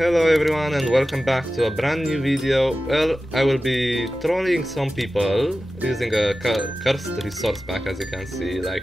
Hello everyone and welcome back to a brand new video. Well, I will be trolling some people using a cursed resource pack as you can see. Like,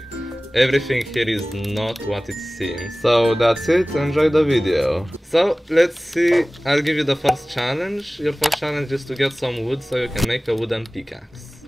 everything here is not what it seems. So that's it, enjoy the video. So, let's see, I'll give you the first challenge. Your first challenge is to get some wood so you can make a wooden pickaxe.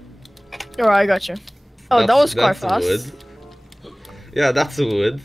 Alright, I got you. Oh, that was quite fast. wood. Yeah, that's wood.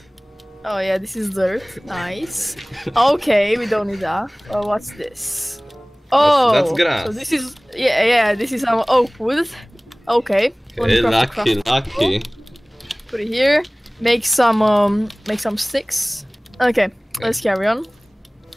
Oh yeah, this is dirt. Nice. okay, we don't need that. Oh, what's this? Oh, that's grass. So this is yeah, yeah. This is our oak wood. Okay. want Okay, to craft a lucky, lucky. Put it here. Make some um, make some sticks. Okay, let's carry on.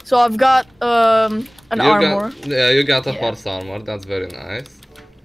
So I've got um an You armor. Got, yeah, you got a Yeah. horse armor, that's very nice.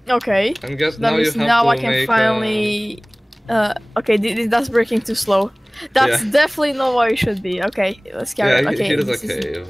Okay. And guess That now you have now to I can make finally. Uh, okay, th- th- that's breaking too slow. That's Yeah. definitely not what it should be. Okay, let's carry Yeah, on. Okay, here is a this is cave.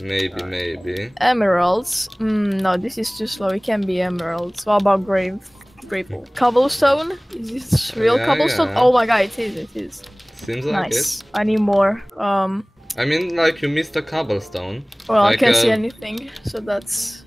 Maybe, maybe. emeralds. Mm, no, this is too slow. It can be emeralds. What about grave? Grave cobblestone? Is this real Yeah, cobblestone? yeah. Oh my god, it is. It is. Seems like nice. I need more. Um. I mean, like you missed a cobblestone. Well, Like, I can't see uh, anything, so that's.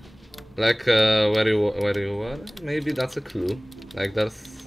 Like uh, where you where you were. Maybe that's a clue. Like that's.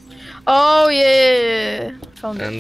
Oh yeah, yeah, yeah, yeah. found it.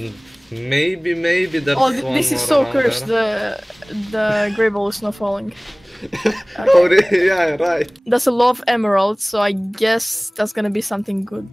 Maybe maybe there's Oh, th- this is so cursed. there. The the gravel is not falling. oh, yeah, right. That's a lot of emeralds, so I guess that's gonna be something good.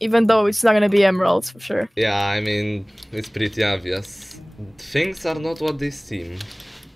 Even though it's not gonna be emeralds for sure. Yeah, I mean it's pretty obvious. Things are not what they seem.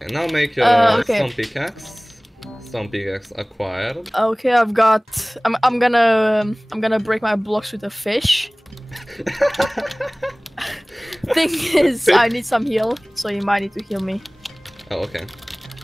And now make your Uh, uh, okay. stone pickaxe. Stone pickaxe acquired. Okay, I've got. I'm. I'm gonna. I'm gonna break my blocks with a fish. Thing is, I need some heal, so you might need to heal me. Oh, okay.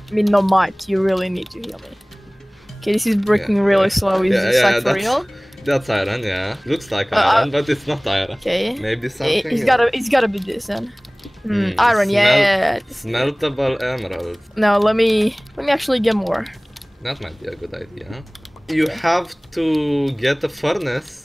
I mean, not might. You really need to heal me. Okay, this is breaking really yeah. slow. Is Yeah, this yeah, like for that's- real? That's iron, yeah. Looks like Uh, iron, but it's not iron. Okay. Maybe It, something. it's gotta. It's gotta be this then. Hmm, Hmm, iron. Yeah, yeah, yeah. Smeltable emerald. Now let me. Let me actually get more. That might be a good idea. You have to get a furnace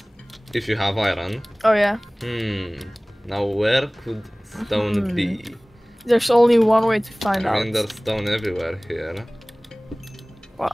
if you have iron. Oh yeah. Hmm. Now where could stone Hmm. be? There's only one way to find I mean, out. there's stone everywhere here.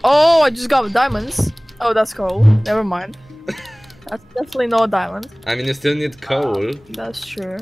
Oh, I just got diamonds. Oh, that's cool. Never mind. that's definitely no diamond. I mean, you still need coal. That's true.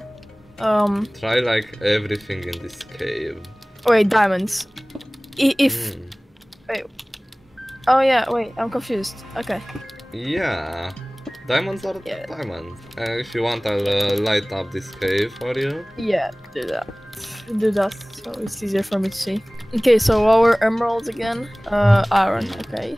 Um. Try like everything in this cave. Wait, diamonds. I- if. wait. Oh yeah. Wait, I'm confused. Okay. Yeah. Diamonds are Yeah. diamonds. Uh, if you want, I'll uh, light up this cave for you. Yeah. Do that. Do that. So it's easier for me to see. Okay. So our emeralds again. Uh, iron. Okay.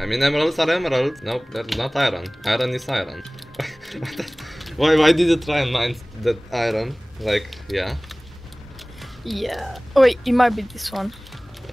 I mean, emeralds are emeralds. Nope, they're not iron. Iron is iron. why, why did you try and mine that iron? Like, yeah, Yeah. Oh, wait, it might be this one.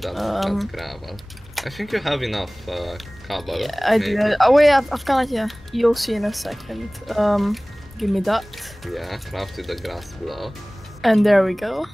that's, Um, that's gravel. I think you have enough uh, cobble. Yeah, I maybe. do. Oh wait, I've, I've got it here. You'll see in a second. Um, give me that. Yeah, craft with the grass block. And there we go.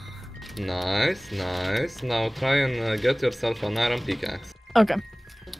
Nice, nice. Now try and uh, get yourself an iron pickaxe. Okay.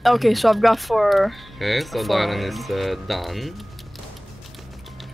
Okay, so I've got four. Okay, so the For- iron is uh, done.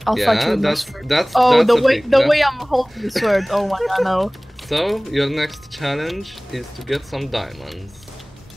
I'll fight you yeah, that's sword. that's. Oh, that's the way the way I'm holding the sword. Oh my god, no. So your next challenge is to get some diamonds.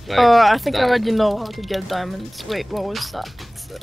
Like, uh, I think I already know how to get diamonds. Wait, what was that? Uh,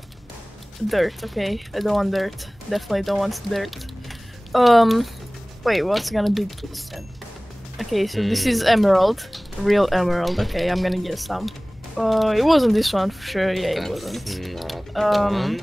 Dirt. Okay, I don't want dirt. Definitely don't want dirt. Um, wait, what's gonna be this then? Okay, so this is Hmm. emerald, real emerald. Okay, I'm gonna get some. Uh, it wasn't this one for sure. Yeah, it That's wasn't. Um.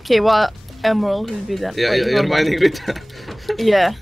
Okay, what emerald would be then? Yeah, Wait, you're mining with Yeah.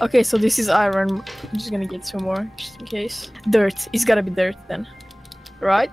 Okay, so this is iron. I'm just gonna get some more, just in case. Dirt. It's gotta be dirt then. Right?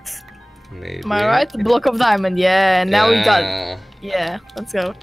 Maybe. Am I right? Block of diamond. Yeah, now we got. Yeah. Yeah, let's go.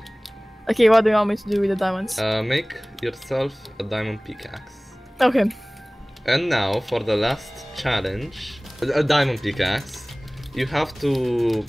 Okay, what do you want me to do with the diamonds? Uh, make yourself a diamond pickaxe. okay. And now for the last challenge, a diamond pickaxe, you have to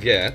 get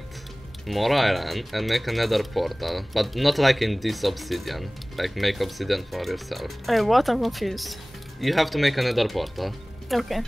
more iron and make another portal, but not like in this obsidian. Like make obsidian for yourself. Wait, what? I'm confused. You have to make another portal. Okay.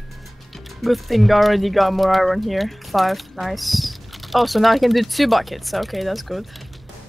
Good thing I already got more iron here. Five. Nice. Oh, so now I can do two buckets. Okay, that's good.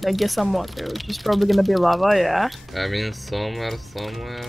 I guess some water, which is probably gonna be lava, yeah. I mean, somewhere, somewhere,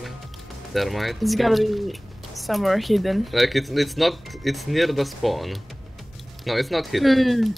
there might It's be. gotta be somewhere hidden. Like it's it's not it's near the spawn. No, it's not hidden. Hmm.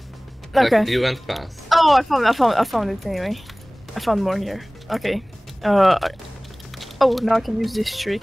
Hmm. Like, Okay. you went past. Oh, I found, I found, I found it anyway. I found more here. Okay. Uh. Oh, now I can use this trick.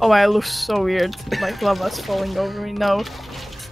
Oh, I look so weird. Like lava's falling over me. now.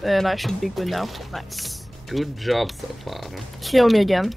And I should be good now. Nice. Good job so far. Kill me again.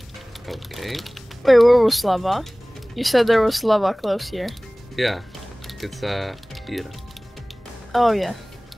Okay. Wait, where was lava? You said there was lava close here. Yeah. It's uh here. Oh yeah.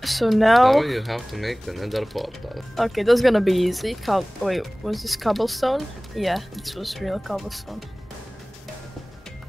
So Now now, you have to make the nether portal. okay, that's gonna be easy. Cob wait, was this cobblestone? Yeah, this was real cobblestone.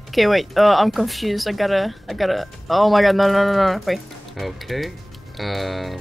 Okay, wait. Uh, I'm confused. I gotta, I gotta. Oh my god, no, no, no, no. Wait. Okay. Um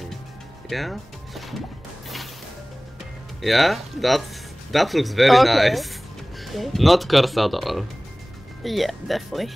yeah. Yeah, that's that looks very Okay. nice. Okay. Not cursed at all. Yeah, definitely.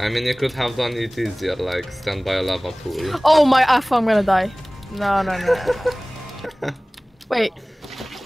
I mean you could have done it easier, like stand by a lava pool. Oh my, I thought I'm gonna die. No, no, no. wait,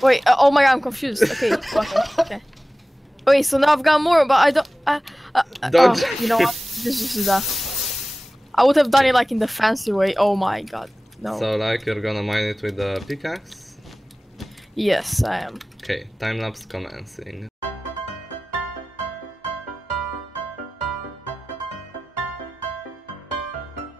wait. Uh, oh my god, I'm confused. Okay, okay, okay. Wait, so now I've got more, but I don't. Uh, uh, uh, Don't- oh, you know what? This is that. I would have done it like in the fancy way. Oh my god, no. So like you're gonna mine it with the pickaxe? yes, I am. Okay, time lapse commencing.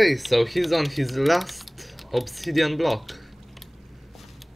Okay, so he's on his last obsidian block.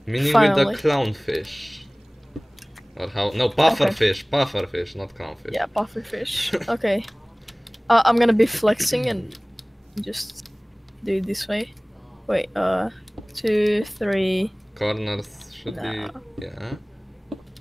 Meaning Finally. with the clownfish. Or how? No, pufferfish, pufferfish, not clownfish. Yeah, pufferfish. okay. Uh, I'm gonna be flexing and just do it this way. Wait, uh, two, three, Corners should No. be. Yeah.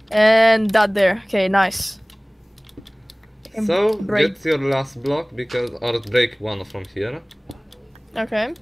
and that there. Okay, nice. So break. get your last block because or break one from here. Okay.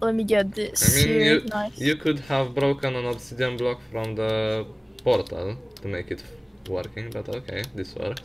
Let me get this I mean you nice. you could have broken an obsidian block from the portal to make it working, but okay, this works.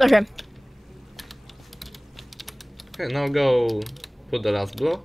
Okay. Okay, now go put the last block.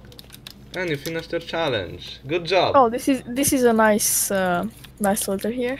And you finished your challenge. Good job. Oh, this is this is a nice uh, nice letter here.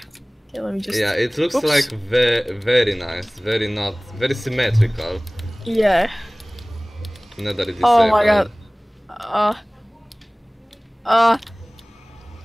Okay, let me just. yeah, it looks Oops. like very very nice, very not, very symmetrical. Yeah. Nether is Oh my god. Uh. Uh.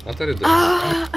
What are you doing? Ah.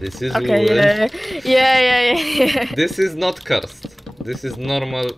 This is okay. wood. Yeah. Yeah. Yeah. Yeah. yeah. This is not cursed. This is normal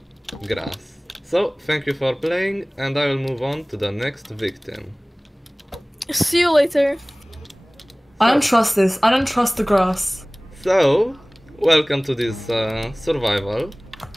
grass. So, thank you for playing, and I will move on to the next victim. See you later. I don't trust this. I don't trust the grass. So, welcome to this uh, survival,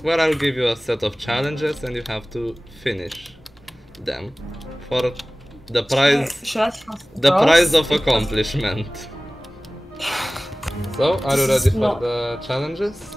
where I'll give you a set of challenges and you have to finish them for the prize Should I the, the prize of accomplishment. So, are you ready for not- the challenges?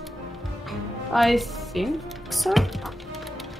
I think so.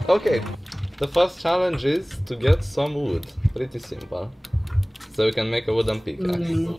Okay, the first challenge is to get some wood. Pretty simple. So you can make a wooden pickaxe. Hmm.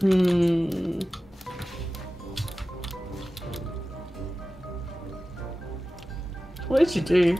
Hmm. What did you do?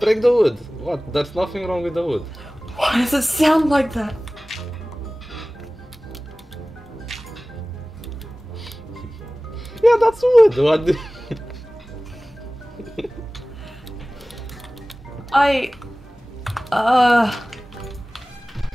Break the wood. What? There's nothing wrong with the wood. Why does it sound like that? Yeah, that's wood. What? I. Uh.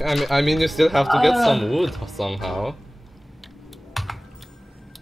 I mean, I mean, you still have to get Uh. some wood somehow.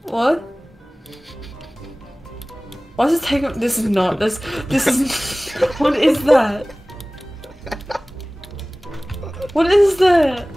What? Why is it take? This is not. This. This is. what is that? What is that?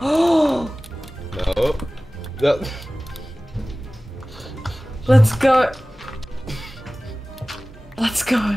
Oh. No. That. Let's go. Let's go.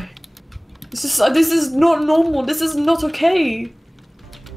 This is this is not normal. This is not okay.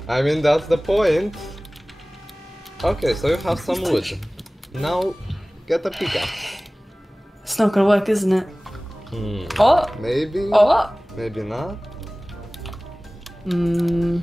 I mean, that's the point. Okay, so you have some wood. Now, get a pickaxe. It's not gonna work, isn't it? Hmm. Oh. Maybe. Oh. Maybe not. Hmm.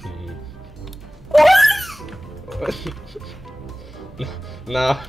now,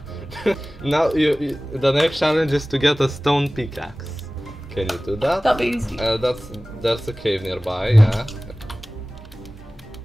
now you, you. The next challenge is to get a stone pickaxe. Can you do that? That'd be easy. Uh, that's there's a cave nearby. Yeah.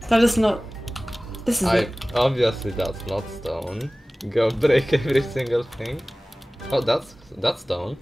That is not. This is I it. obviously that's not stone. Go break every single thing. Oh, that's that's stone.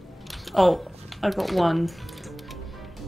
Oh, I got one.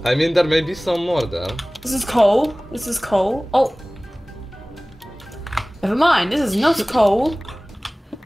I mean, there may be some more there. This is coal. This is coal. Oh. Never mind. This is not coal.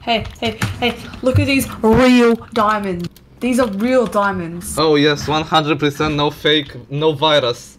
Hey, hey, hey! Look at these real diamonds. These are real diamonds. Oh yes, 100% no fake, no virus.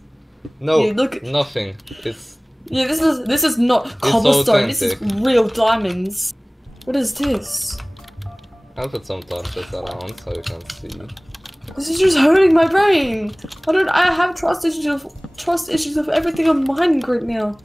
No, Yeah, look- nothing. It's Yeah, this is this is not cobblestone. This is real diamonds. What is this? I'll put some torches around so you can see. This is just hurting my brain. I don't. I have trust issues. Of, trust issues of everything I'm mining right now.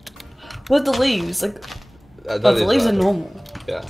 What are the leaves? Like, Uh, oh, the leaves are normal. Yeah.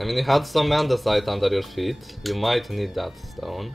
I mean, you had some andesite under your feet. You might need that stone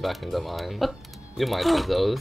back in the mine. What? You might need those.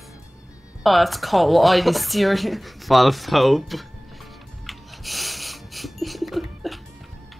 Oh, that's coal. Are you serious? False hope.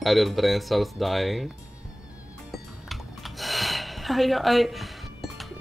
Are your brain cells dying? I, I.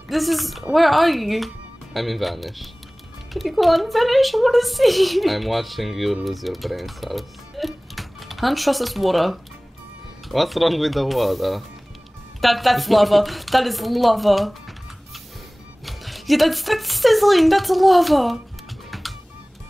This is. Where are you? I'm in vanish. Can you go on Vanish? I want to see you. I'm watching you lose your brain cells. Don't trust this water. What's wrong with the water? That that's lava. that is lava. Yeah, that's that's sizzling. That's lava.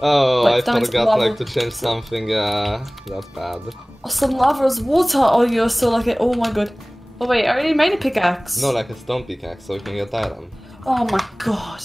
Oh, Like, I forgot lava. like to change something. Yeah, that's bad. Oh, some lava is water. Oh, you're so like it. Oh my god. Oh wait, I already made a pickaxe. No, like a stone pickaxe, so you can get iron. Oh my god.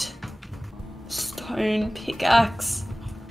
Stone pickaxe.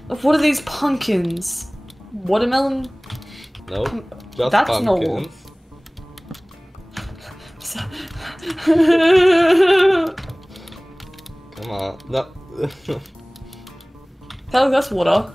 What are these pumpkins? Watermelon? No, um, just that's pumpkins. normal. Come on. No. Hell, that's water.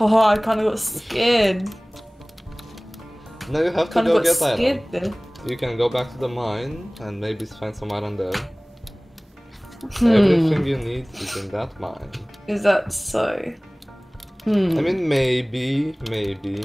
Oh, I kind of got scared. no, you have to Kind of go got get scared iron. there. You can go back to the mine and maybe find some iron there. Hmm. Everything you need is in that mine. Is that so? Hmm. I mean, maybe, maybe.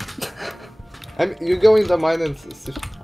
I mean, you go in the mine and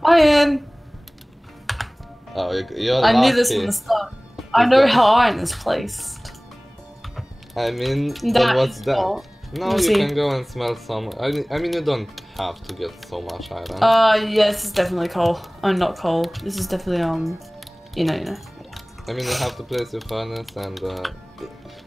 iron. oh, you're, you're I knew this lucky. from the start. I know how iron is placed. I mean, That what's that? not. No, you see. can go and smell some. I, I mean, you don't have to get so much iron. Uh, yeah, this is definitely coal. I'm not coal. This is definitely um, you know, you know. I mean, you have to place your furnace and. Uh,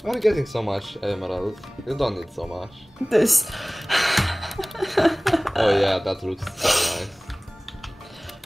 you're getting so much emeralds. You don't need so much. This. Oh yeah, that looks so nice.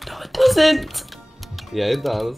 No, it doesn't. Yeah, it does.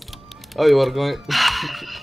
Oh, you are going.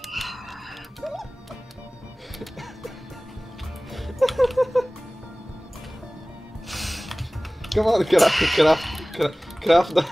Come on, craft, craft, craft, craft the.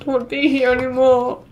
I don't be here anymore.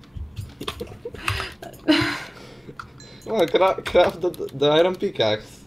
Come on, cra- craft the, the iron pickaxe.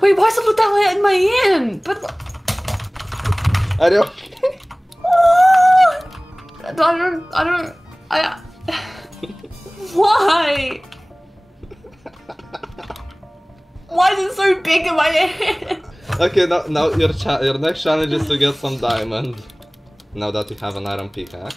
Wait, why is it look that way in my hand? But Are you okay? I don't. I don't. I. Why? Why is it so big in my head? Okay, now, now your your next challenge is to get some diamond. Now that you have an iron pickaxe.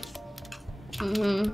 Mm-hmm.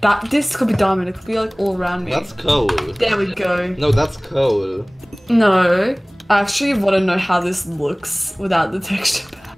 That this could be diamond. It could be like all around me. That's coal. There we go. No, that's coal. No, I actually want to know how this looks without the texture pack.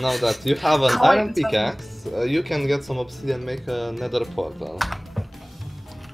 Now that you have an iron pickaxe, uh, you can get some obsidian, make a nether portal.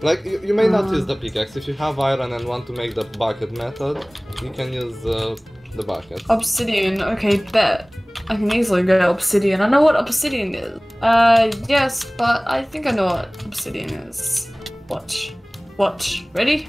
Like, you, you may not Uh. use the pickaxe. If you have iron and want to make the bucket method, you can use uh, the bucket. Obsidian. Okay, bet. I can easily get obsidian. I know what obsidian is. Uh, yes, but I think I know what obsidian is. Watch. Watch. Ready?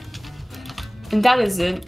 And that is it.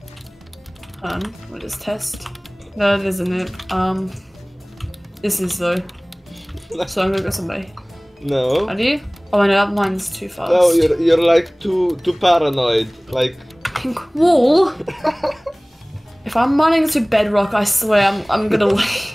Um, what is test? That isn't it. Um, this is though. So I'm gonna go somebody. No. Do you? Oh, I know that mine's too fast. No, you're, you're like too too paranoid. Like, Pink wall? if I'm mining to bedrock, I swear I'm, I'm gonna leave.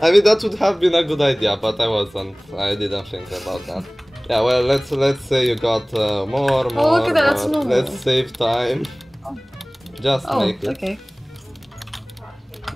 I mean that would have been a good idea, but I wasn't. I didn't think about that. Yeah, well, let's let's say you got uh, more, more. Oh, look at that, that's normal. Let's save time. Just Oh, make it. okay.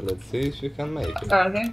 Let's see if you can make it. Okay.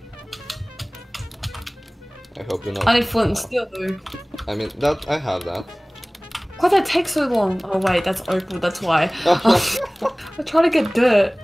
I hope you know. I need flint and steel though. I mean, that I have that. Why'd that take so long? Oh wait, that's opal, that's why. I'm trying to get dirt.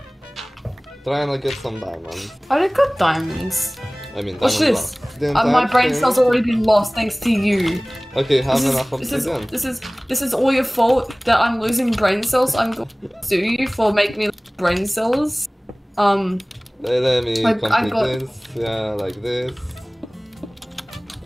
Trying to get some diamonds. I don't got diamonds. I mean, What's this? Uh, my brain thing- cells already been lost thanks to you. Okay, have This is, enough this is this is this is all your fault that I'm losing brain cells. I'm going to sue you for making me lose brain cells. Um, Let, me I complete got- this. Yeah, like this.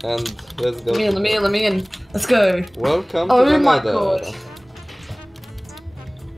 And let's go. let me in, let me in, let me in. Let's go. Welcome Oh to the my. God.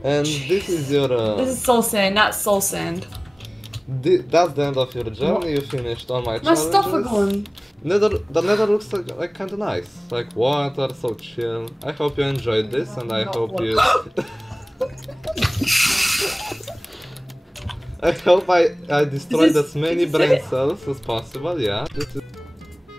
And this is your. Uh, This is soul sand, not soul sand. thi- that's the end of your journey. You finished all my My challenges. stuff are gone. Nether, the nether looks like, like kind of nice. Like water, so chill. I hope you enjoyed this, and I hope you. I hope I, I destroyed This as many brain cells as possible, yeah. This is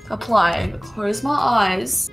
Apply. Close my eyes.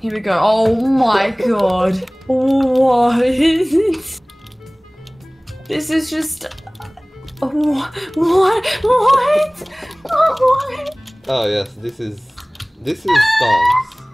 Here we go. Oh my god. What? This is just. What? What? What? What? Oh yes, this is this is stones.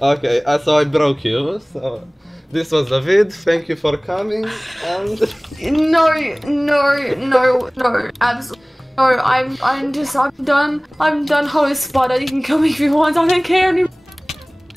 Okay, uh, so I broke you. So this was David. Thank you for coming. And No, no, no, no. Absolutely. No, I'm, I'm just, I'm done. I'm done, host spider. You can kill me if you want. I don't care anymore.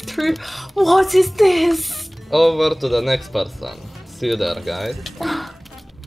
True. What is this? over to the next person. See you there, guys.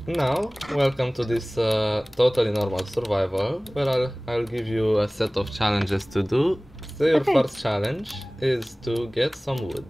Now, welcome to this uh, totally normal survival, where I'll, I'll give you a set of challenges to do. So your Okay. first challenge is to get some wood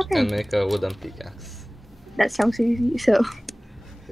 Okay, and make a wooden pickaxe. that sounds easy. So,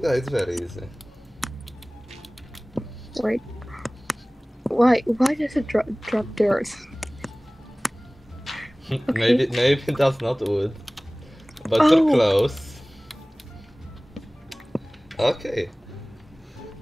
Yeah, it's very easy. wait. Why? Why does it drop drop dirt? maybe maybe that's not wood, but Oh. you're close. Okay,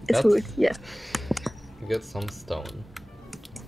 It's That's- wood. Yes. get some stone.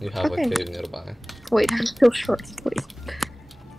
You have Okay. a cave nearby. Wait, I'm still short. Wait.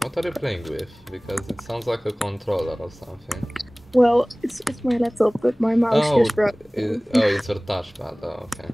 What are you playing with? Because it sounds like a controller or something. Well, it's it's my laptop, but my mouse Oh, just broke. i- oh, it's your touchpad. Oh, okay.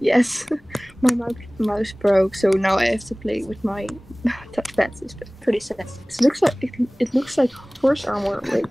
Yes, my mouse mouse broke, so now I have to play with my touchpad. It's pretty sad. It looks like it, it looks like horse armor. Wait,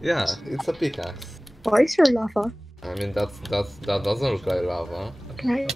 Yeah, it's a pickaxe. why is there lava? I mean, that's that's that doesn't look like lava. Can I?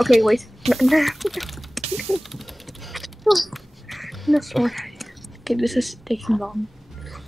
Okay, wait. No, no. no. Okay, this is taking long.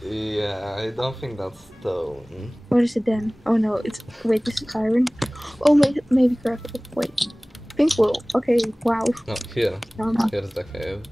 Yeah, I don't think that's stone. What is it then? Oh no, it's wait. This is iron. Oh, maybe maybe gravel. Wait, pink wool. Okay, wow. No, here. Um, Here's the cave.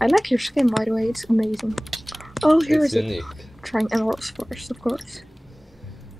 I like your skin, by the way. It's amazing. Oh, here It's is it. Trying emeralds first, of course.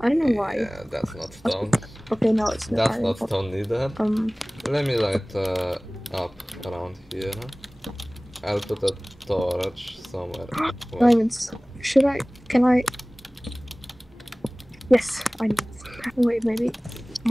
I don't know why. Yeah, that's not stone. Okay, no, it's not That's not stone either. Um, Let me light uh, up around here. I'll put a torch somewhere. Diamonds. Should I? Can I? Yes, I need. Wait, maybe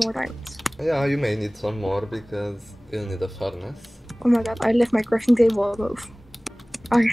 more diamonds. yeah, you may need some more because you'll need a furnace. Oh my god, I left my crafting table above. I.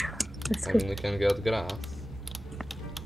That's I good. mean, you can get grass.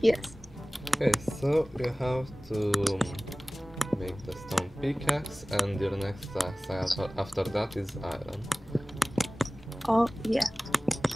Yes. Okay, so you have to make the stone pickaxe, and your next task after, after that is iron. Oh yeah.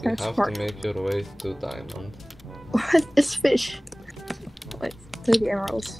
You That's have smart. to make your way to diamond. What is fish? Wait, take the emeralds.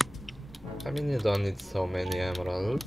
I mean, you don't need so many emeralds.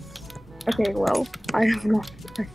Okay, well, I have enough.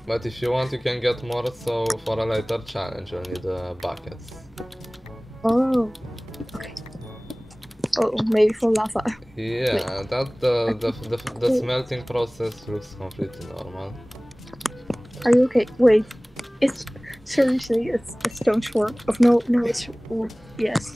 But if you want, you can get more, so for a later challenge, you'll need uh, buckets. Oh. Oh, maybe from lava. Yeah, that uh, the, the, the, the smelting process looks completely normal. Are you okay? Wait, it's seriously it's a stone sword. Of no, no, it's wood. Yes.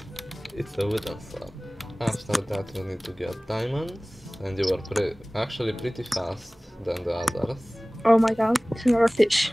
It's a wooden sword. After that, you need to get diamonds, and you were pre actually pretty fast than the others. Oh my god, it's another fish.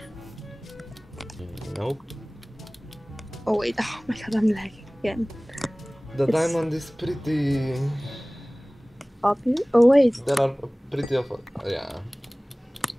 Mm, nope. Oh wait, oh my god, I'm lagging again. The It's- diamond is pretty. Obvious. Oh wait, There are pretty of. Yeah.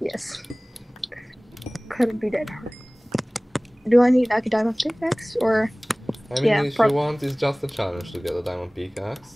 yes. Couldn't be that hard. Do I need like a diamond pickaxe or? I mean, Yeah, if you want, it's just a challenge to get a diamond pickaxe.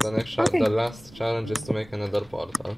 The next Okay. the last challenge is to make another portal.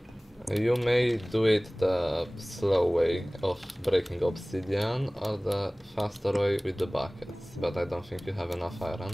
You may do it the slow way of breaking obsidian or the faster way with the buckets, but I don't think you have enough iron.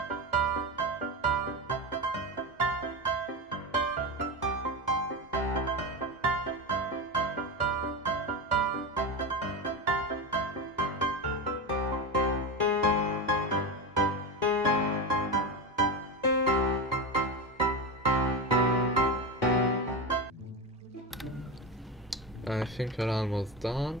I think you're almost done.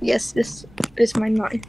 Yes, this is my nine.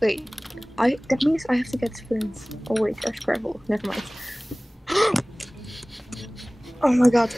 Wait, I that means I have to get splints. Oh wait, that's gravel. Never mind. oh my god.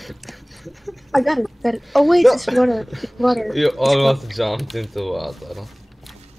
I got it. Got it. Oh wait, No. it's water. It's water. You It's almost jumped into water. water.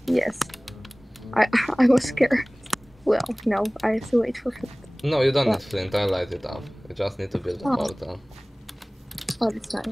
Yes. I I was scared. Well, no, I have to wait for flint. No, you don't need flint, I light it up. You just need to build a Oh. portal. Oh, that's nice.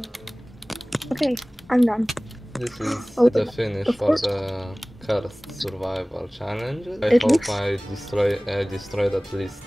Okay, I'm done. This is Oh, the finish for course. the cursed survival challenge. I It hope looks- I destroy I destroyed at least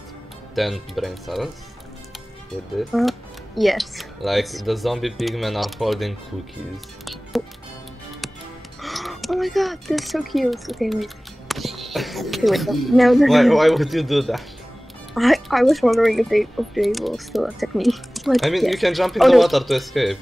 10 brain cells with this. Uh, Yes. Like the zombie pigmen are holding cookies. Oh my god, this is so cute. Okay, wait. Okay, wait. No, no, Why no. why would you do that? I I was wondering if they if they will still attack me. But I mean yes. you can jump Oh, the no. water to escape.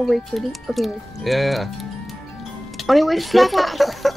Oh wait, ready? Okay, wait. Yeah, yeah. No, wait, it's lava!